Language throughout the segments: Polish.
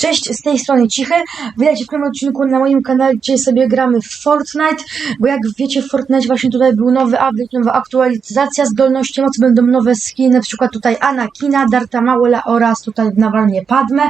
Cześć, z tej strony Cichy. Witajcie w kolejnym odcinku na moim kanale, gdzie sobie gramy w Fortnite, bo jak wiecie w Fortnite właśnie tutaj był nowy update, nowa aktualizacja zdolności mocy, będą nowe skiny, na przykład tutaj Anakina, Darta Maula oraz tutaj nawalnie Padme,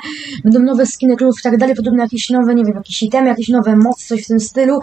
będą nowe skiny klubów i tak dalej, podobno jakieś nowe, nie wiem, jakieś itemy, jakieś nowe mocy, coś w tym stylu.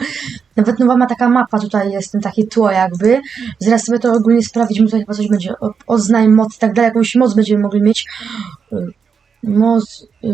Nawet nowa ma taka mapa tutaj jest, ten takie tło jakby. Zaraz sobie to ogólnie sprawdzimy, tutaj chyba coś będzie, oznaj moc i tak dalej, jakąś moc będziemy mogli mieć. Moc, y,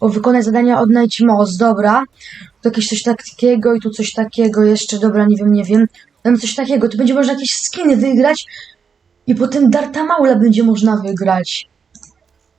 o wykonaj zadania, odnajdź moc, dobra. Tu jakieś coś takiego i tu coś takiego jeszcze, dobra, nie wiem, nie wiem. Tam coś takiego, tu będzie można jakieś skiny wygrać i potem Darta Maula będzie można wygrać.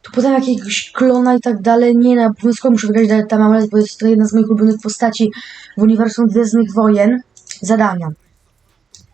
Tu potem jakiegoś klona i tak dalej, nie no, obowiązkowo muszę wygrać Darta Maula, bo jest to jedna z moich ulubionych postaci w uniwersum Gwiezdnych Wojen. Zadania.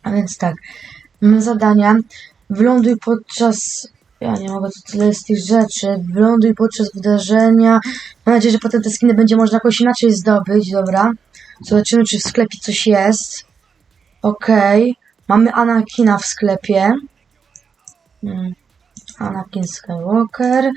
A więc tak, zadania. Wyląduj podczas ja nie mogę, to tyle jest tych rzeczy. Wyląduj podczas wydarzenia. Mam nadzieję, że potem te skiny będzie można jakoś inaczej zdobyć, dobra. Zobaczymy, czy w sklepie coś jest. Okej. Mamy Anakina w sklepie. Hmm. Anakin Skywalker.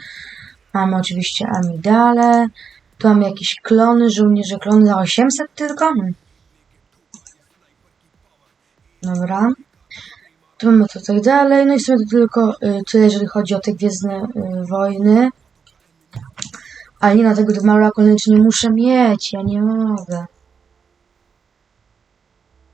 Mamy oczywiście Amidale. Tu mamy jakieś klony, żołnierze klony za 800 tylko. Hmm. Dobra. Tu mamy to tak dalej. No i w sumie to tylko y, tyle, jeżeli chodzi o te Gwiezdne y, Wojny. Ale nie na tego Maula koniecznie muszę mieć. Ja nie mogę.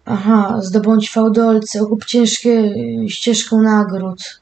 Aha, zdobądź fałdolce, okup ciężkie y, ścieżką nagród.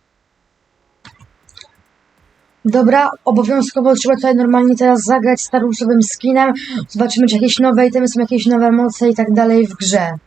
Dobra, obowiązkowo trzeba tutaj normalnie teraz zagrać Star Warsowym skinem. Zobaczymy, czy jakieś nowe itemy są, jakieś nowe moce i tak dalej w grze.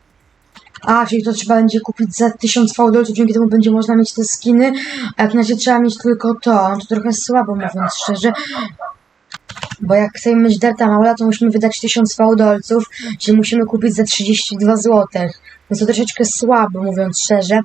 A, czyli to trzeba będzie kupić za 1000 fałdolców, dzięki temu będzie można mieć te skiny, a jak na razie trzeba mieć tylko to, no to trochę słabo mówiąc szczerze. Bo jak chcemy mieć Darta Maula, to musimy wydać 1000 fałdolców, czyli musimy kupić za 32 zł. Więc to troszeczkę słabo mówiąc szczerze.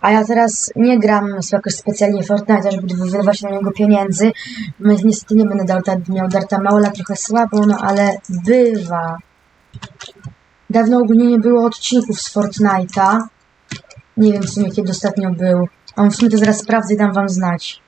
A ja teraz nie gram jakoś specjalnie Fortnite, żeby wydawać na niego pieniędzy. Więc niestety nie będę miał Darta Maula, trochę słabo, no ale bywa. Dawno ogólnie nie było odcinków z Fortnite'a. Nie wiem w sumie kiedy ostatnio był. A w sumie to zaraz sprawdzę i dam wam znać.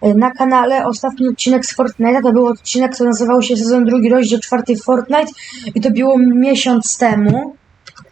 E, Na kanale ostatni odcinek z Fortnite'a to był odcinek, który nazywał się sezon drugi, rozdział czwarty Fortnite i to było miesiąc temu.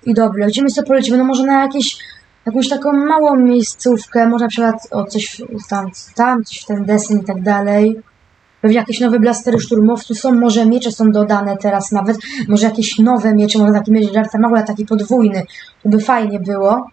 I dobra, gdzie my sobie polecimy? No może na jakieś, jakąś taką małą miejscówkę, może na przykład o coś tam, tam coś w ten desen i tak dalej. Jakieś nowe blastery szturmowców są, może miecze są dodane teraz nawet, może jakieś nowe miecze, może taki miecz Darta Maula, taki podwójny, to by fajnie było.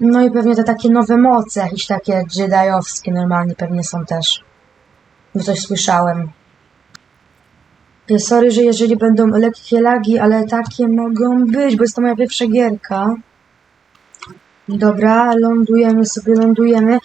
No i pewnie te takie nowe moce, jakieś takie Jediowskie normalnie pewnie są też. Bo coś słyszałem. Sorry, że jeżeli będą lekkie lagi, ale takie mogą być, bo jest to moja pierwsza gierka. Dobra, lądujemy sobie, lądujemy.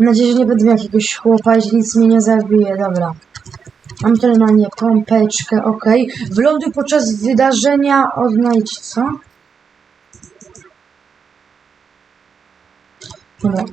Mam nadzieję, że nie będę miał jakiegoś chłopa, jeżeli nic mnie nie zabije. Dobra. Mam nie pompeczkę, ok. Wyląduj podczas wydarzenia, odnajdź co? Dobra.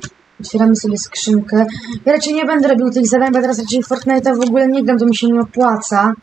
Otwieramy sobie skrzynkę. Ja raczej nie będę robił tych zadań, bo teraz raczej Fortnite'a w ogóle nie gram, to mi się nie opłaca.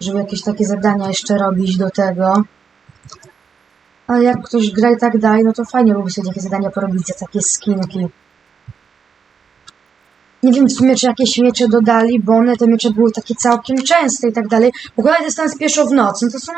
Żeby jakieś takie zadania jeszcze robić do tego. Ale jak ktoś gra i tak dalej, no to fajnie byłoby sobie takie zadania porobić za takie skinki. Nie wiem w sumie, czy jakieś miecze dodali, bo one te miecze były takie całkiem częste i tak dalej. Układaj dystans pieszo w noc, no to są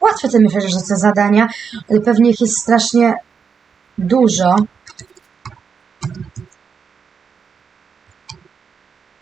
łatwe te myślę, że te zadania, ale pewnie ich jest strasznie dużo.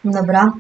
Dobra.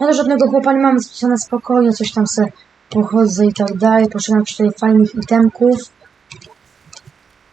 No to żadnego chłopa nie mamy, spisane spokojnie, coś tam se pochodzę i tak dalej. Poszukam tutaj fajnych itemków.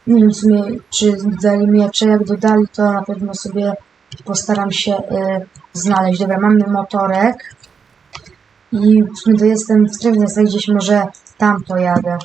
Nie wiem w sumie, czy dali miecze, jak dodali, to na pewno sobie postaram się y, znaleźć. Dobra, mamy motorek. I w sumie to jestem w strefie, więc gdzieś może tam pojadę.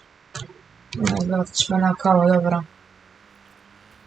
Dobra, trzeba na koło, dobra.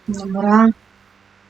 Dobra.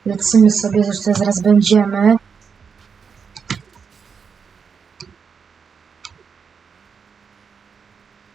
Lecimy sobie, zresztą zaraz będziemy.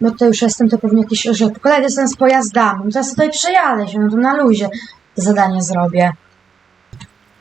No to już jestem, to pewnie jakieś że Pokonaj dystans pojazdami. No teraz tutaj przejadę się, no to na luzie zadanie zrobię.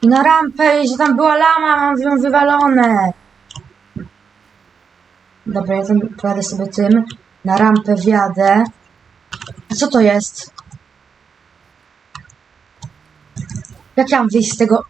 Na rampę, że tam była lama, mam ją wywalone. Dobra, ja tam pojadę sobie tym. Na rampę wjadę. Co to jest? Jak ja mam wyjść z tego?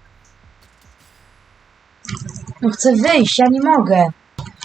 No chcę wyjść, ja nie mogę.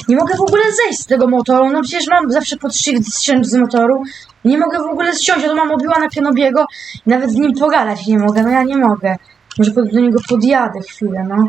Nie mogę w ogóle zejść z tego motoru, no przecież mam zawsze shift zsiąść z motoru. Nie mogę w ogóle zsiąść, ja tu mam obiła na Kenobiego i nawet z nim pogadać nie mogę, no ja nie mogę. Może pod- do niego podjadę chwilę, no.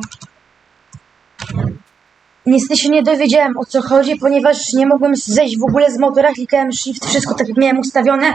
Niestety się nie dowiedziałem o co chodzi, ponieważ nie mogłem zejść w ogóle z motora, klikałem shift, wszystko tak jak miałem ustawione.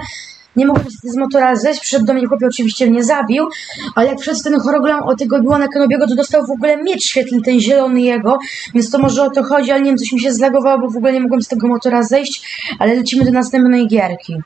Nie mogłem z motora zejść, przyszedł do mnie chłopie, oczywiście mnie zabił, ale jak wszedł ten choroglam o tego była na Kenobiego, to dostał w ogóle miecz świetlny, ten zielony jego, więc to może o to chodzi, ale nie wiem, coś mi się zlagowało, bo w ogóle nie mogłem z tego motora zejść, ale lecimy do następnej gierki.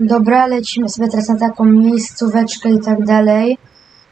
Dobra, lecimy sobie teraz na taką miejscóweczkę i tak dalej.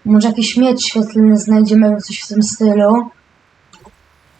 Może jakiś miecz świetlny znajdziemy albo coś w tym stylu.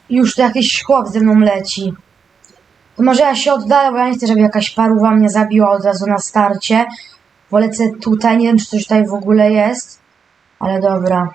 Już tu jakiś chłop ze mną leci. To może ja się oddalę, bo ja nie chcę, żeby jakaś paruwa mnie zabiła od razu na starcie. Polecę tutaj, nie wiem czy coś tutaj w ogóle jest. Ale dobra.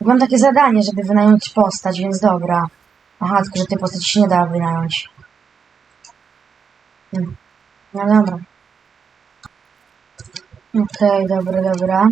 Mam takie zadanie, żeby wynająć postać, więc dobra. Aha, tylko że tej postaci się nie da wynająć. No dobra. Okej, dobra, dobra.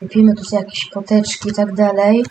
Kupimy tu sobie jakieś poteczki i tak dalej.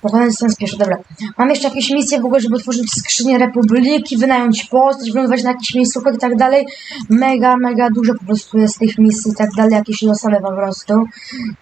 Pokonać ten spieszę, dobra. Mam jeszcze jakieś misje w ogóle, żeby otworzyć skrzynię Republiki, wynająć postać, wylądować na jakichś miejscówkach i tak dalej. Mega, mega dużo po prostu jest tych misji i tak dalej, jakieś losowe po prostu.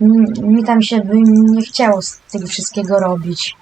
M- Mi tam się by nie chciało z tego wszystkiego robić.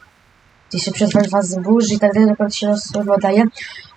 Gdzieś się przetrwać was zbóż i tak dalej, akurat się losowo daje.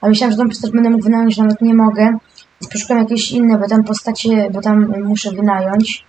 Ale myślałam, że tą postać będę mógł wynająć, nawet nie mogę. Poszukam jakieś inne, bo tam postacie, bo tam muszę wynająć.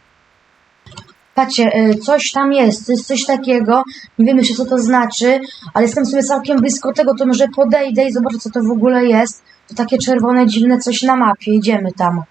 Patrzcie, y, coś tam jest, jest coś takiego, nie wiem jeszcze co to znaczy, ale jestem sobie całkiem blisko tego, to może podejdę i zobaczę co to w ogóle jest. To takie czerwone, dziwne coś na mapie, idziemy tam.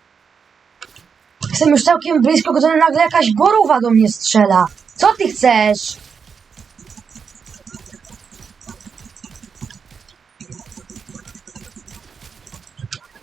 Jestem już całkiem blisko, to nagle jakaś borówa do mnie strzela. Co ty chcesz?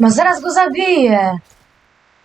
No zaraz go zabiję.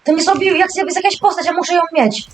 To mnie sobie, jak jest jakaś postać, ja muszę ją mieć.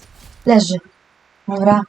Leży. Dobra.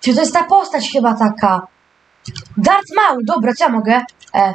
Czy to jest ta postać chyba taka? Darth Maul, dobra, co ja mogę? E.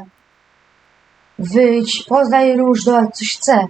Wyjdź, poznaj róż, do coś chcę.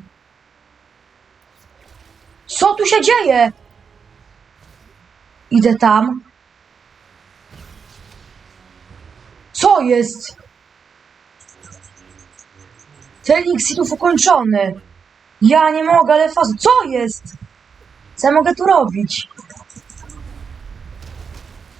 Co tu się dzieje? Idę tam. Co jest? Trening Sithów ukończony. Ja nie mogę, ale faz... Co jest? Co ja mogę tu robić?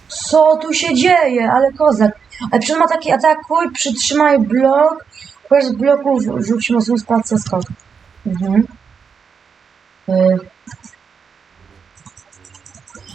Co tu się dzieje? Ale kozak. Ale przecież ma taki atakuj, przytrzymaj blok. Bez bloków rzuć mocno spację skok. Mhm. Y.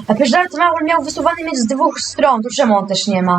A Darth Maul miał wysuwany mieć z dwóch stron. To czemu on też nie ma?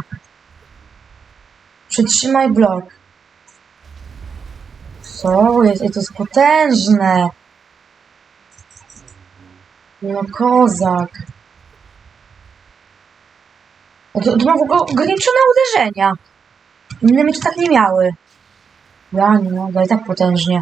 Przytrzymaj blok. Co jest? To jest potężne. No kozak. To, to ma w ogóle ograniczone uderzenia. Inne miecze tak nie miały. Ja nie mogę, ale tak potężnie.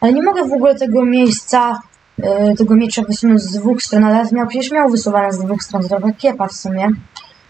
Ale nie mogę w ogóle tego miejsca, yy, tego miecza wysunąć z dwóch stron, ale miał, przecież miał wysuwane z dwóch stron, to trochę kiepa w sumie.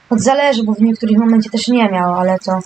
Choć zależy, bo w niektórych momencie też nie miał, ale to...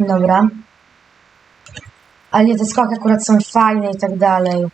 Dobra. Ale nie, te skoki akurat są fajne i tak dalej.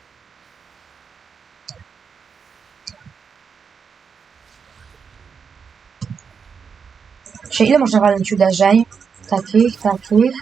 Czyli ile można walnąć uderzeń? Takich, takich.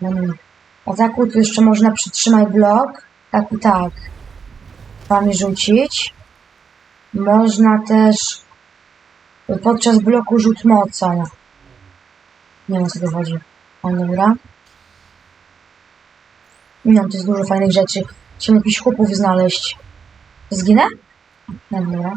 Hmm. Ataku tu jeszcze można przytrzymać blok. Tak i tak. Wami rzucić. Można też podczas bloku rzut mocą. Nie wiem co tu chodzi. A dobra. Wiem, to jest dużo fajnych rzeczy. Chciałem jakichś chłopów znaleźć. Zginę? No dobra.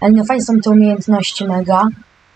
Ale no fajnie są te umiejętności mega.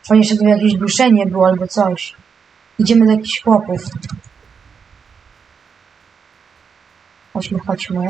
Fajnie, żeby jakieś duszenie było albo coś. Idziemy do jakichś chłopów. Chodźmy, chodźmy.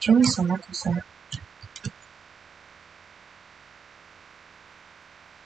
Gdzie oni są? A tu są.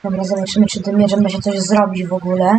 Dobra, zobaczymy, czy tym mieczem da się coś zrobić w ogóle.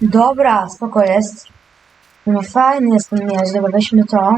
Dobra, spoko jest. No fajny jest ten miecz, dobra, weźmy to.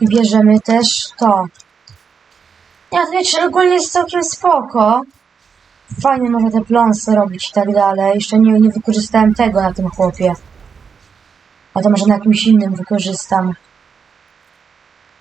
I bierzemy też to. Ja to wiecie, ogólnie jest całkiem spoko. Fajnie można te pląsy robić i tak dalej. Jeszcze nie, nie wykorzystałem tego na tym chłopie. A to może na jakimś innym wykorzystam.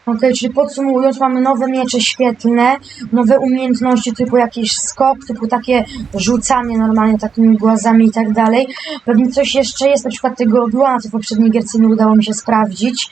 Okej, czyli podsumowując, mamy nowe miecze świetlne, nowe umiejętności typu jakiś skok, typu takie rzucanie normalnie takimi głazami i tak dalej. Pewnie coś jeszcze jest, na przykład tego Obi-Wana, co w poprzedniej gierce nie udało mi się sprawdzić.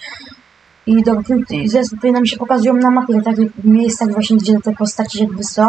I do, i zresztą tutaj nam się pokazują na mapie, na takich miejscach właśnie, gdzie te postaci jakby są.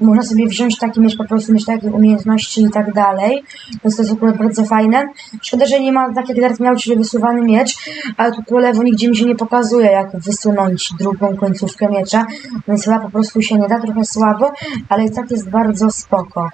I można sobie wziąć taki mieć, po prostu mieć takie umiejętności i tak dalej. Więc to jest akurat bardzo fajne. Szkoda, że nie ma tak jak Darth miał, czyli wysuwany miecz, ale tu po lewo nigdzie mi się nie pokazuje, jak wysunąć drugą końcówkę miecza. Więc chyba po prostu się nie da, trochę słabo, ale i tak jest bardzo spoko.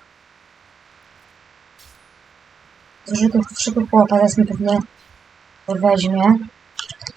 Dużego dużego chłopa, teraz mi pewnie weźmie.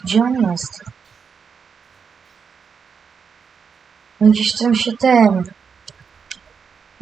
Gdzie on jest? No gdzieś tam się ten...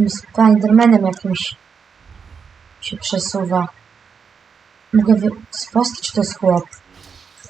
Spidermanem jakimś się przesuwa. Mogę wy... Czy to jest chłop?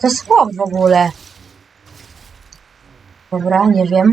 To jest chłop w ogóle. Dobra, nie wiem.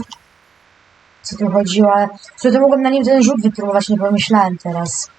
Co tu chodziło, ale... Co to mogłem na nim ten rzut wypróbować, nie pomyślałem teraz.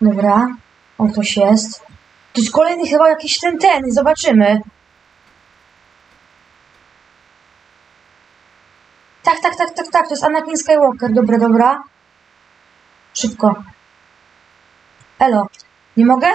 Dobra. O, ktoś jest. To jest kolejny chyba jakiś ten, ten, zobaczymy. Tak, tak, tak, tak, tak, to jest Anakin Skywalker, dobra, dobra. Szybko. Elo, nie mogę?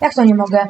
Jak to nie mogę?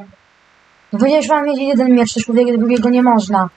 No powiedziałeś, mam mieć jeden miecz, też drugiego, drugiego nie można.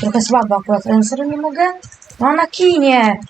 Trochę słabo akurat, ale serio nie mogę? No na kinie!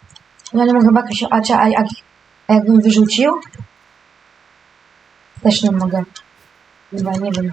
Ja nie mogę chyba jakoś, a, a, a jakbym wyrzucił? Też nie mogę. Chyba nie wiem.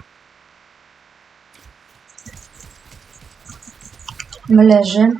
Leży.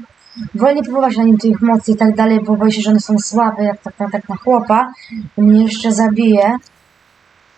Wolę nie próbować na nim tych mocy i tak dalej, bo boję się, że one są słabe, jak tak, tak, tak na chłopa. I mnie jeszcze zabije.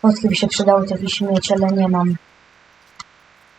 Potki by się przydały jakiś mieć, ale nie mam.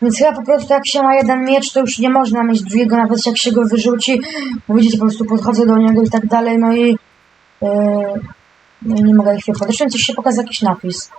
Więc chyba po prostu jak się ma jeden miecz, to już nie można mieć drugiego, nawet jak się go wyrzuci. Bo widzicie, po prostu podchodzę do niego i tak dalej, no i... Yy, no nie mogę ich chwilę podejść. Coś się pokazał jakiś napis.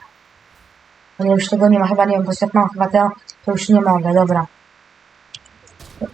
Ale już tego nie ma, chyba nie wiem, bo jak mam chyba to, to już nie mogę, dobra.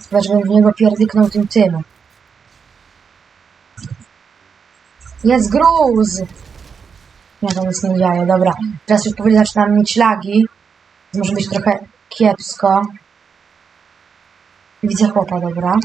Chyba, żebym w niego pierdyknął tym tym. Jest gruz! Nie, to nic nie dzieje, dobra. Teraz już powoli zaczynam mieć lagi. Może być trochę kiepsko. Widzę chłopa, dobra.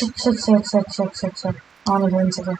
Co, co, co, co, co, co, co? O, nie wiem co to.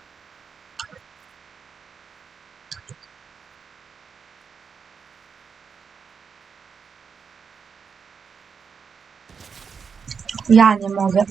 Ja nie mogę.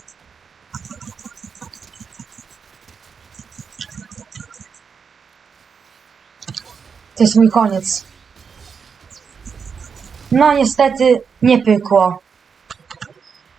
To jest mój koniec. No niestety nie pykło.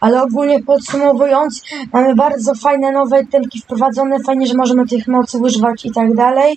Ale ogólnie podsumowując, mamy bardzo fajne nowe itemki wprowadzone, fajnie, że możemy tych mocy używać i tak dalej.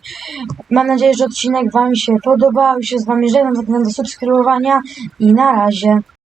Mam nadzieję, że odcinek Wam się podobał, się z Wami żegnam, zachęcam do subskrybowania i na razie.